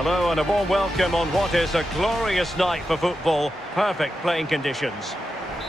Hello and a warm welcome on what is a glorious night for football. Perfect playing conditions.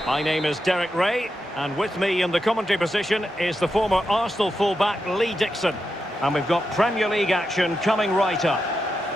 My name is Derek Ray, and with me in the commentary position is the former Arsenal fullback Lee Dixon. And we've got Premier League action coming right up.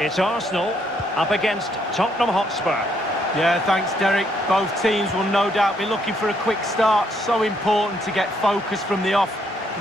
It's Arsenal up against Tottenham Hotspur. Yeah, thanks, Derek. Both teams will no doubt be looking for a quick start. So important to get focus from the off.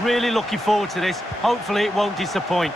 Really looking forward to this. Hopefully it won't disappoint.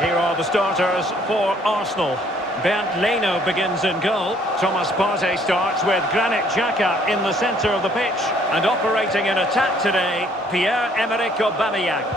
Here are the starters for Arsenal. Bernd Leno begins in goal. Thomas Partey starts with Granit Xhaka in the centre of the pitch. And operating in attack today, Pierre-Emerick Aubameyang.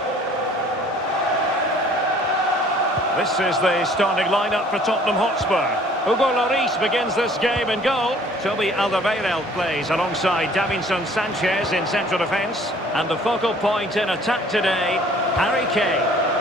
This is the starting lineup for Tottenham Hotspur. Hugo Lloris begins this game in goal. Toby Alderweireld plays alongside Davinson Sanchez in central defence. And the focal point in attack today, Harry Kane.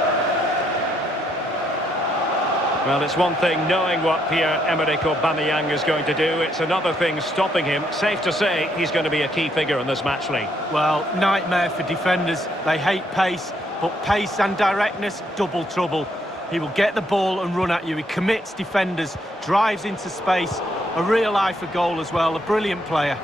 Well, it's one thing knowing what Pierre-Emerick Aubameyang is going to do. It's another thing stopping him. Safe to say he's going to be a key figure in this match, Lee. Well, nightmare for defenders. They hate pace, but pace and directness, double trouble. He will get the ball and run at you. He commits defenders, drives into space. A real eye for goal as well. A brilliant player.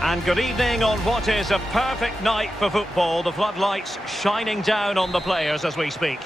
And good evening on what is a perfect night for football. The floodlights shining down on the players as we speak.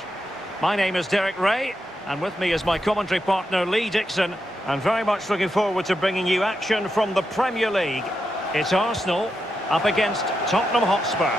My name is Derek Ray, and with me is my commentary partner Lee Dixon. And very much looking forward to bringing you action from the Premier League. It's Arsenal up against Tottenham Hotspur.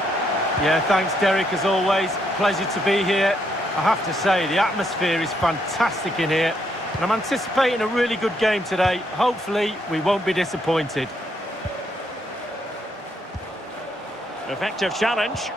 Yeah, thanks Derek, as always. Pleasure to be here. I have to say, the atmosphere is fantastic in here. And I'm anticipating a really good game today. Hopefully, we won't be disappointed. Effective challenge.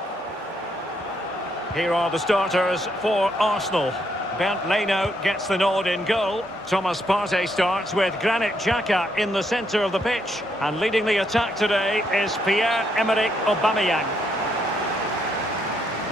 Here are the starters for Arsenal. Bernd Leno gets the nod in goal. Thomas Partey starts with Granit Xhaka in the centre of the pitch. And leading the attack today is Pierre-Emerick Aubameyang.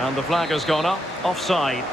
And the flag has gone up, offside.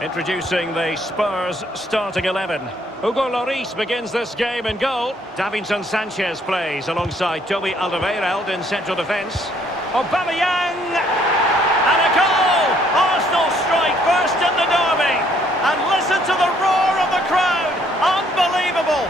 Introducing the Spurs starting 11. Hugo Lloris begins this game in goal. Davinson Sanchez plays alongside Toby Alderweireld in central defence. Aubameyang! And a goal! Arsenal strike first in the derby. And listen to the roar of the crowd. Unbelievable!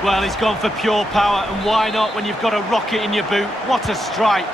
Well, he's gone for pure power, and why not when you've got a rocket in your boot? What a strike!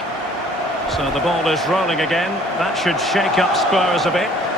So the ball is rolling again. That should shake up Spurs a bit.